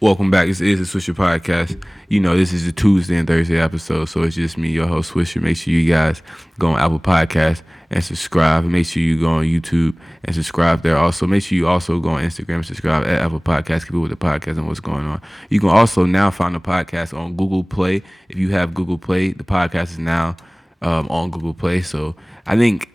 Welcome back. This is the Swisher Podcast. You know, this is the Tuesday and Thursday episode, so it's just me, your host Swisher. Make sure you guys go on Apple Podcast and subscribe. Make sure you go on YouTube and subscribe there. Also, make sure you also go on Instagram and subscribe at Apple Podcast. Keep it with the podcast and what's going on. You can also now find the podcast on Google Play. If you have Google Play, the podcast is now um, on Google Play. So I think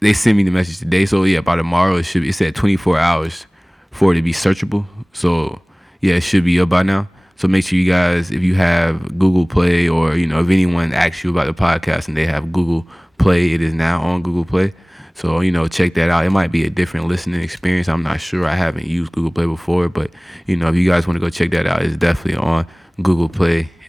they sent me the message today. So yeah, by tomorrow it should be. It said 24 hours for it to be searchable. So yeah, it should be up by now. So make sure you guys, if you have Google Play or you know if anyone asks you about the podcast and they have Google Play, it is now on Google Play. So you know check that out. It might be a different listening experience. I'm not sure. I haven't used Google Play before, but you know if you guys want to go check that out, it's definitely on Google Play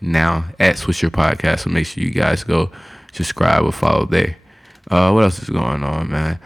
now at Swisher Podcast. So make sure you guys go subscribe or follow there. Uh, what else is going on, man?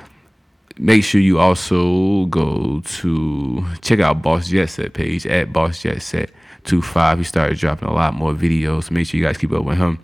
Make sure you also go to check out Boss Jet Set page at Boss Jet Set 25. He started dropping a lot more videos. Make sure you guys keep up with him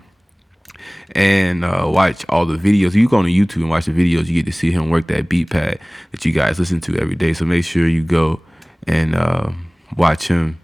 and uh, watch all the videos. If you go on YouTube and watch the videos, you get to see him work that beat pad that you guys listen to every day. So make sure you go and uh, watch him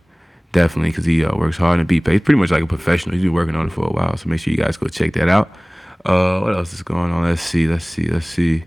definitely because he uh, works hard on beat pad. He's pretty much like a professional. He's been working on it for a while. So make sure you guys go check that out. Uh, what else is going on? Let's see. Let's see. Let's see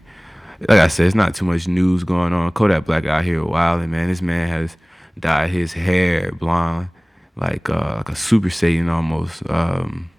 like I said, it's not too much news going on. Kodak Black out here wilding, man. This man has dyed his hair blonde, like uh, like a Super Saiyan almost, um,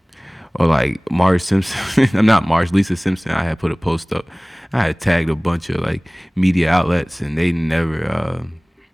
or like Marge Simpson. I'm not Marge, Lisa Simpson. I had put a post up. I had tagged a bunch of like media outlets, and they never uh,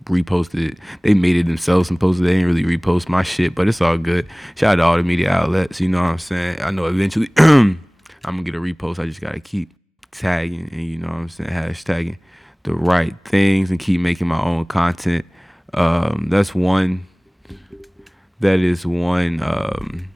reposted it. They made it themselves and posted. They didn't really repost my shit, but it's all good. Shout out to all the media outlets. You know what I'm saying? I know eventually I'm gonna get a repost. I just gotta keep tagging and you know what I'm saying, hashtagging the right things and keep making my own content. Um, that's one that is one um,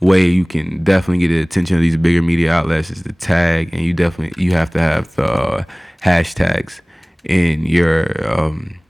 way you can definitely get the attention of these bigger media outlets is the tag and you definitely you have to have the uh, hashtags in your um,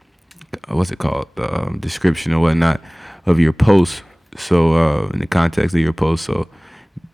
what's it called? The um, description or whatnot of your post so uh, in the context of your post so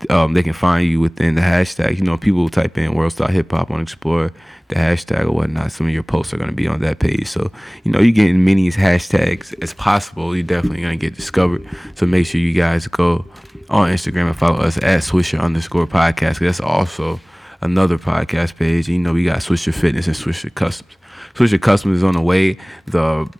um, they can find you within the hashtag. You know, people will type in World Star Hip Hop on Explore, the hashtag or whatnot. Some of your posts are going to be on that page. So, you know, you get as many hashtags as possible. You're definitely going to get discovered. So make sure you guys go on Instagram and follow us at Swisher underscore podcast. That's also another podcast page. You know, we got Swisher Fitness and Swisher Customs. Swisher Customs is on the way. The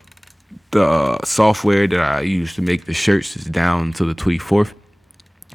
the software that I use to make the shirts is down until the 24th.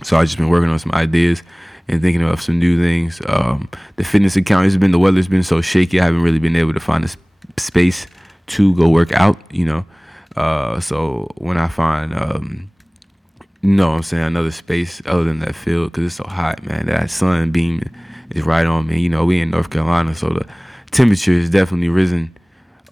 So I've just been working on some ideas and thinking of some new things. Um, the fitness account has been the weather's been so shaky. I haven't really been able to find a sp- space to go work out. You know, uh, so when I find um, no, I'm saying another space other than that field because it's so hot, man. That sun beam is right on me. You know, we in North Carolina, so the temperature has definitely risen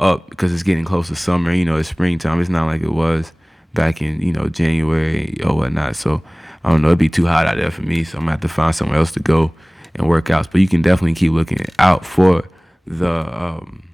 up because it's getting close to summer. You know, it's springtime. It's not like it was back in you know January or whatnot. So I don't know, it'd be too hot out there for me, so I'm gonna have to find somewhere else to go and work out. But you can definitely keep looking out for the um,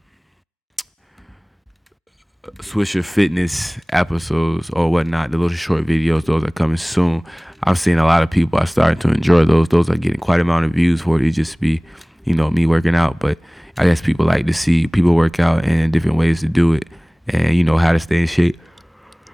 Swisher Fitness episodes or whatnot, the little short videos. Those are coming soon. I've seen a lot of people are starting to enjoy those. Those are getting quite a amount of views for it. It just be, you know, me working out. But I guess people like to see people work out and different ways to do it, and you know how to stay in shape.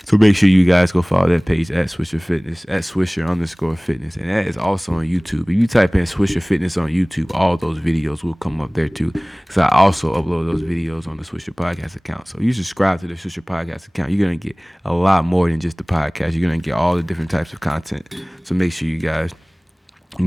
So make sure you guys go follow that page at Swisher Fitness, at Swisher underscore fitness. And that is also on YouTube. If you type in Swisher Fitness on YouTube, all those videos will come up there too. Because I also upload those videos on the Swisher Podcast account. So you subscribe to the Swisher Podcast account, you're going to get a lot more than just the podcast. You're going to get all the different types of content. So make sure you guys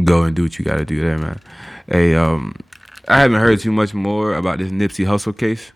go and do what you got to do there, man. Hey, um, I haven't heard too much more about this Nipsey Hussle case.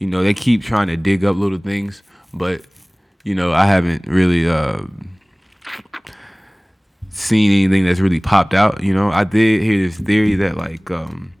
You know, they keep trying to dig up little things, but you know, I haven't really uh, seen anything that's really popped out. You know, I did hear this theory that like, um,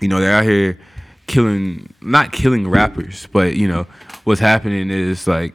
you know, they're out here killing, not killing rappers, but you know, what's happening is like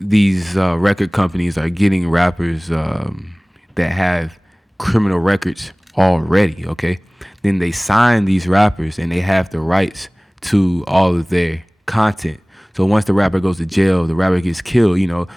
these uh, record companies are getting rappers um, that have criminal records already. Okay, then they sign these rappers and they have the rights to all of their content. So once the rapper goes to jail, the rapper gets killed, you know,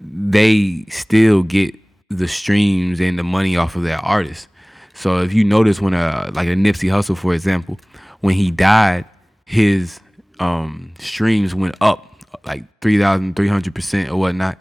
they still get the streams and the money off of that artist. So if you notice when a like a Nipsey Hussle, for example, when he died, his um, streams went up like three thousand three hundred percent or whatnot.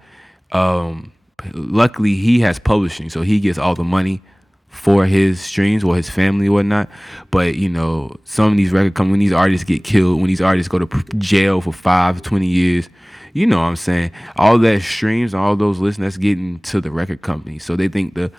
Um, luckily, he has publishing, so he gets all the money for his streams or his family or whatnot. But you know, some of these record companies, when these artists get killed, when these artists go to jail for five, 20 years, you know what I'm saying? All that streams, all those listens, that's getting to the record company. So they think the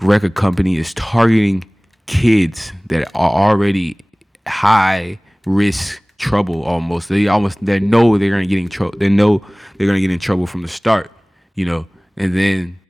record company is targeting kids that are already high risk trouble almost. They almost they know they're gonna get in trouble. They know they're gonna get in trouble from the start, you know, and then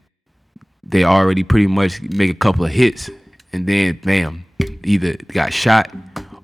they already pretty much make a couple of hits, and then bam, either got shot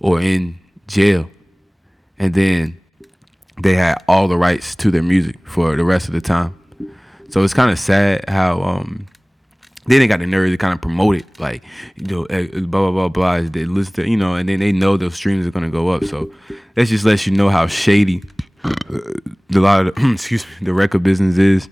or in jail, and then they had all the rights to their music for the rest of the time. So it's kind of sad how um then they got the nerve to kind of promote it, like you know, eh, blah blah blah blah. They listen to you know, and then they know those streams are gonna go up. So that just lets you know how shady the lot of the, excuse me the record business is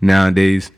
nowadays.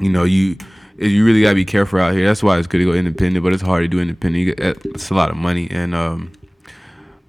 You know, you you really gotta be careful out here. That's why it's good to go independent, but it's hard to do independent. Get, it's a lot of money, and um,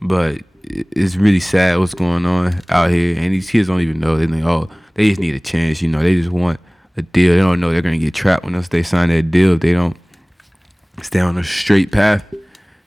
but it's really sad what's going on out here. And these kids don't even know. They think, oh, they just need a chance. You know, they just want a deal. They don't know they're gonna get trapped once they sign that deal if they don't stay on a straight path.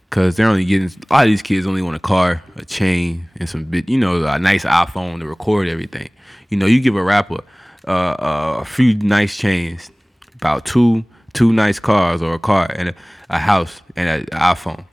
Cause they're only getting a lot of these kids only want a car, a chain, and some bit, you know, a nice iPhone to record everything. You know, you give a rapper uh, uh, a few nice chains, about two two nice cars or a car and a, a house and an iPhone.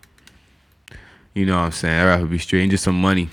You know what I'm saying? That rapper be straight and just some money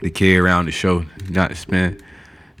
to carry around the show, not to spend.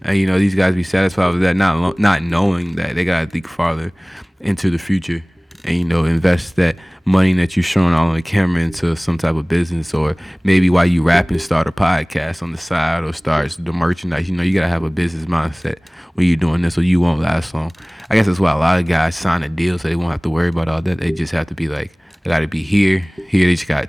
And you know these guys be satisfied with that, not not knowing that they gotta think farther into the future, and you know invest that money that you're showing all on the camera into some type of business, or maybe while you rap and start a podcast on the side, or start the merchandise. You know you gotta have a business mindset when you're doing this, or you won't last long. I guess that's why a lot of guys sign a deal so they won't have to worry about all that. They just have to be like, I gotta be here, here. They just got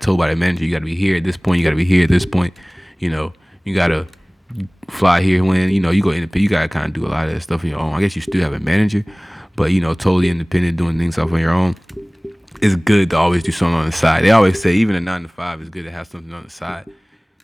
told by the manager, you gotta be here at this point. You gotta be here at this point. You know you gotta fly here when you know you go independent. You gotta kind of do a lot of that stuff on your own. I guess you still have a manager, but you know, totally independent, doing things off on your own. It's good to always do something on the side. They always say even a nine to five is good to have something on the side,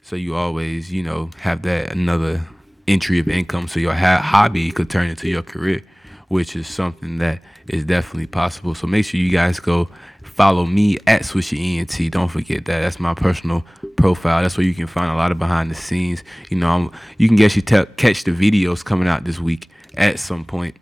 so you always you know have that another entry of income, so your ha- hobby could turn into your career, which is something that is definitely possible. So make sure you guys go follow me at Swisher ENT. Don't forget that. That's my personal profile. That's where you can find a lot of behind the scenes. You know, I'm, you can guess you te- catch the videos coming out this week at some point.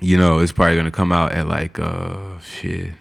You know, it's probably gonna come out at like uh shit,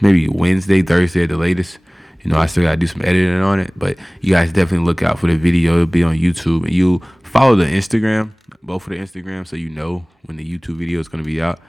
maybe Wednesday, Thursday at the latest. You know, I still gotta do some editing on it, but you guys definitely look out for the video. It'll be on YouTube, and you follow the Instagram, both for the Instagram, so you know when the YouTube video is gonna be out.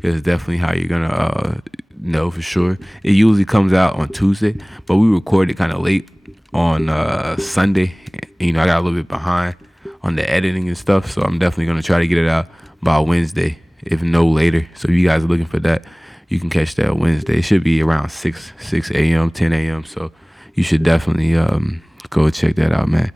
It's definitely how you're gonna uh, know for sure. It usually comes out on Tuesday, but we recorded kind of late on uh, Sunday. You know, I got a little bit behind on the editing and stuff, so I'm definitely gonna try to get it out by Wednesday, if no later. So if you guys are looking for that, you can catch that Wednesday. It should be around six six a.m. ten a.m. So you should definitely um, go check that out, man.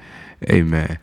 Hey, man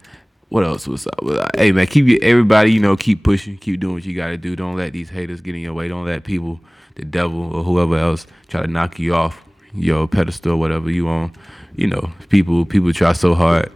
what else was up? Hey man, keep you everybody, you know, keep pushing, keep doing what you gotta do. Don't let these haters get in your way. Don't let people, the devil or whoever else, try to knock you off your pedestal, whatever you on. You know, people people try so hard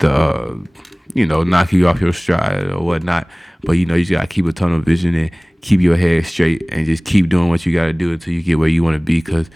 to uh, you know knock you off your stride or whatnot. But you know, you just gotta keep a tunnel vision and keep your head straight and just keep doing what you gotta do until you get where you want to be. Cause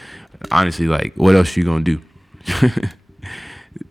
honestly, like, what else you gonna do?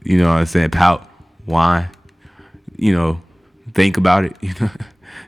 you know what I'm saying? Pout, whine you know, think about it. You know,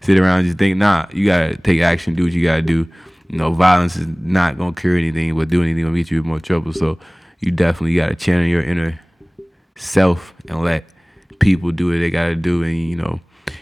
sit around just think. Nah, you gotta take action. Do what you gotta do. You know, violence is not gonna cure anything, but do anything gonna get you in more trouble. So you definitely gotta channel your inner self and let people do what they gotta do. And you know,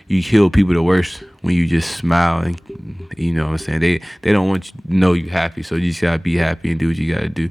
you heal people the worst when you just smile and you know what I'm saying. They they don't want you to know you happy, so you just gotta be happy and do what you gotta do.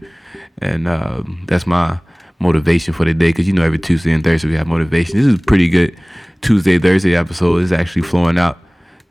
And um, that's my motivation for the day because you know every Tuesday and Thursday we have motivation. This is a pretty good Tuesday, Thursday episode is actually flowing out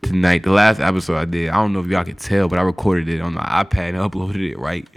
tonight. The last episode I did, I don't know if y'all can tell, but I recorded it on my iPad and uploaded it right.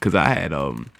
Cause I had um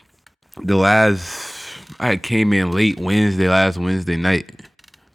the last I came in late Wednesday, last Wednesday night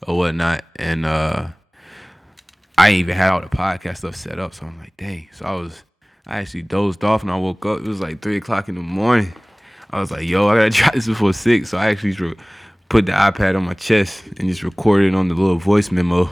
or whatnot, and uh I even had all the podcast stuff set up. So I'm like, dang. So I was I actually dozed off and I woke up. It was like three o'clock in the morning. I was like, yo, I gotta try this before six. So I actually put the iPad on my chest and just recorded on the little voice memo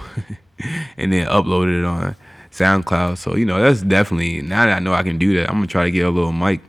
and then uploaded it on SoundCloud. So, you know, that's definitely now that I know I can do that, I'm gonna try to get a little mic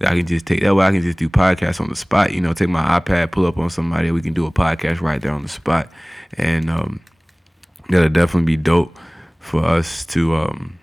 I can just take that way I can just do podcasts on the spot. You know, take my iPad, pull up on somebody, we can do a podcast right there on the spot. And um that'll definitely be dope for us to um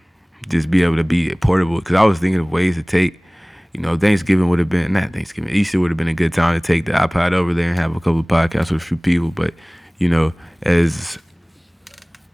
just be able to be portable. Cause I was thinking of ways to take you know, Thanksgiving would have been not Thanksgiving. Easter would have been a good time to take the iPad over there and have a couple of podcasts with a few people. But you know, as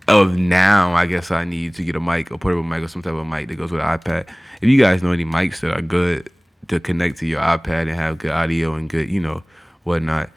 of now, I guess I need to get a mic, a portable mic, or some type of mic that goes with an iPad. If you guys know any mics that are good to connect to your iPad and have good audio and good, you know, whatnot,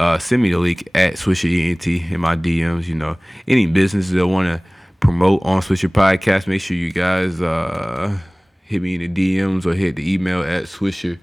uh, send me the link at Swisher ENT in my DMs. You know, any businesses that want to promote on Swisher Podcast, make sure you guys uh, hit me in the DMs or hit the email at Swisher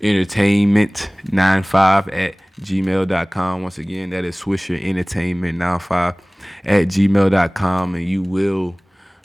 Entertainment95 at gmail.com. Once again, that is Swisher Entertainment95 at gmail.com. And you will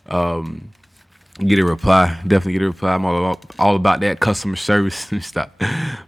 um, get a reply. Definitely get a reply. I'm all about, all about that customer service and stuff.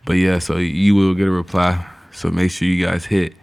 But yeah, so you will get a reply. So make sure you guys hit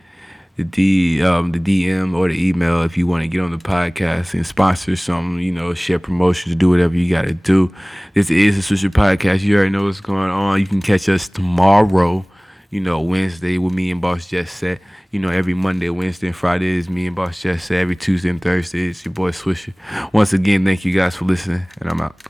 the D um, the DM or the email if you want to get on the podcast and sponsor some, you know, share promotions, do whatever you gotta do. This is the Swisher Podcast. You already know what's going on. You can catch us tomorrow, you know, Wednesday with me and Boss Jet Set. You know, every Monday, Wednesday, and Friday is me and Boss Jet Set. Every Tuesday and Thursday it's your boy Swisher. Once again, thank you guys for listening, and I'm out.